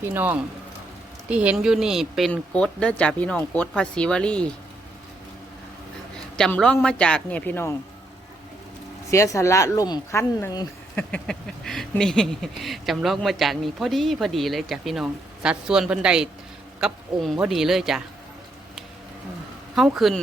พี่น้อง ที่เห็นอยู่นี่เป็นกดเด้อจ้ะพี่น้องกดภาษีวลีจำลองมาจากเนี่ยพี่น้อง เสียสละล่มขั้นหนึ่งนี่จำลองมาจากนี่พอดีพอดีเลยจ้ะพี่น้อง สัดส่วนพิ่นใดกับองค์พอดีเลยจ้ะเฮาขึ้น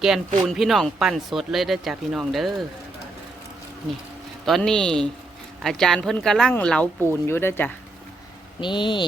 แกนปูนพี่น้องปั้นสดเลยเด้อจ้ะพี่น้องเด้อนี่ ตอนนี้อาจารย์เพิ่นกำลังเหลาปูนอยู่เด้อจ้ะ นี่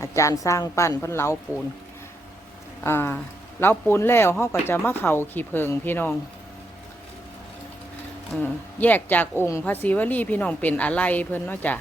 อาจารย์สร้างปั้นเพิ่นเหลาปูน อ่าเหลาปูนแล้วเฮาก็จะมาเข่าขี้เพิงพี่น้องอแยกจากองค์พระศิวลีพี่น้องเป็นอะไรเพิ่นเนาะจ้ะ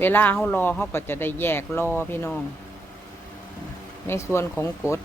เวลาเฮารอเฮาก็จะได้แยกรอพี่น้อง ในส่วนของกฎ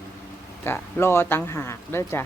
กะรอตังหากเด้อจ้ะ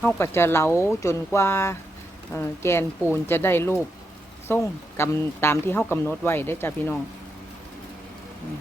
เฮาก็จะเหลาจนกว่า แกนปูนจะได้รูปทรงกำตามที่เฮากำหนดไว้เด้อจ้ะพี่น้องอืม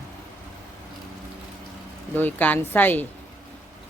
โดยการใส่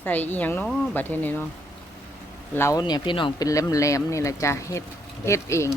ใส่อีหยังเนาะบัดเทศนี้เนาะเหลาเนี่ยพี่น้องเป็นแหลมๆนี่แหละจ้ะเฮ็ดเฮ็ดเอง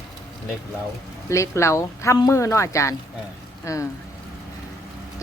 เล็กเราเล็กเหลาทำมือเนาะอาจารย์ อ่า เออ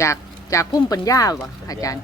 จากจากพุ่มปัญญาบ่อาจารย์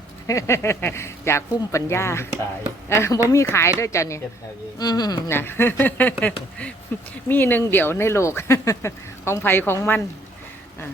จากพุ่มปัญญาขายเออบ่มีขายด้วยจ้ะเนี่ย เก็บเอาเองอืมนะ มีหนึ่งเดียวในโลก ของไผของมันอะ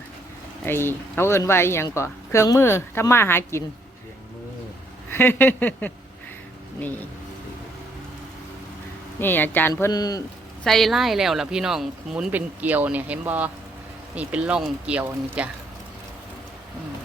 ไอเขาเอินว่าอหย่างก่อเครื่องมือถ้ามาหากิน เลี้ยงมือนี่ นี่อาจารย์เพิ่นใส่ไล่แล้วล่ะพี่น้องหมุนเป็นเกลียวเนี่ย เห็นบอนี่เป็นร่องเกลียวนี่จ้ะอืม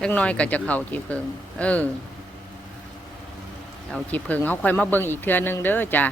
จักน้อยก็จะเข่าจีเพิง เออ เอาจีเพิงเขาค่อยมาเบิ่งอีกเทือนึงเด้อจ้ะ